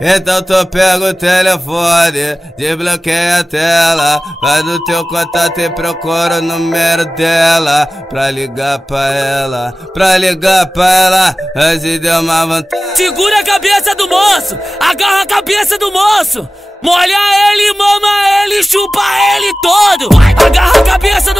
Então tu pega o telefone, desbloqueia a tela Vai no teu contato e procura o número dela Pra ligar pra ela, pra ligar pra ela Antes de uma vontade. Segura a cabeça do moço, agarra a cabeça do moço Molha ele, mama ele, chupa ele todo. Agarra a cabeça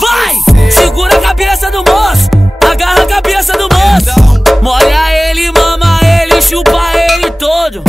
Vai, segura a cabeça do moço, agarra a cabeça do moço! Molha ele, mama ele, chupa ele todo!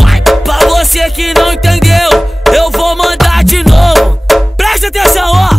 Pra você que não entendeu, eu vou mandar de novo! Presta atenção, ó!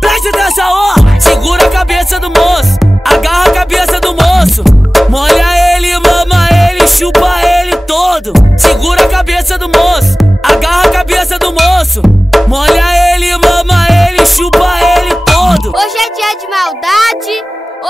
Presta atenção, ó! Segura a cabeça do moço! Agarra a cabeça do moço! Molha ele, mama ele, chupa ele todo! Segura a cabeça do moço! Agarra a cabeça do moço! Molha ele,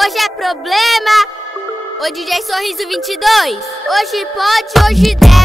hoje é problema. Ô DJ Sorriso 22, hoje pode, hoje deve.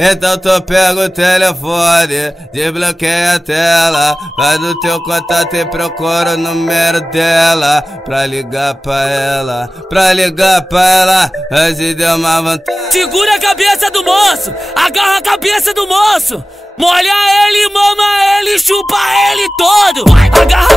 Então tu pega o telefone, desbloqueia a tela Vai no teu contato e procura o número dela Pra ligar pra ela, pra ligar pra ela Antes de uma vontade Segura a cabeça do moço, agarra a cabeça do moço. Molha ele, mama ele, chupa ele todo. Agarra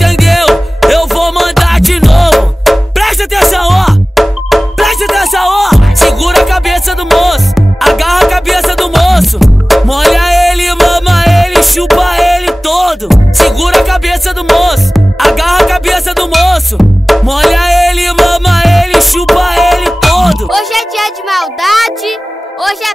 entendeu, eu vou mandar de novo. Presta atenção, ó. Presta atenção, ó. Segura a cabeça do moço, agarra a cabeça do moço. Molha ele, mama ele, chupa ele todo. Segura a cabeça do moço, agarra a cabeça do moço. Molha ele, mama ele, chupa ele todo. Hoje é dia de maldade, hoje é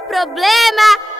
problema.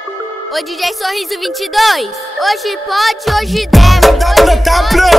Ô DJ Sorriso 22, hoje pode, hoje deve. Hoje pode, hoje deve.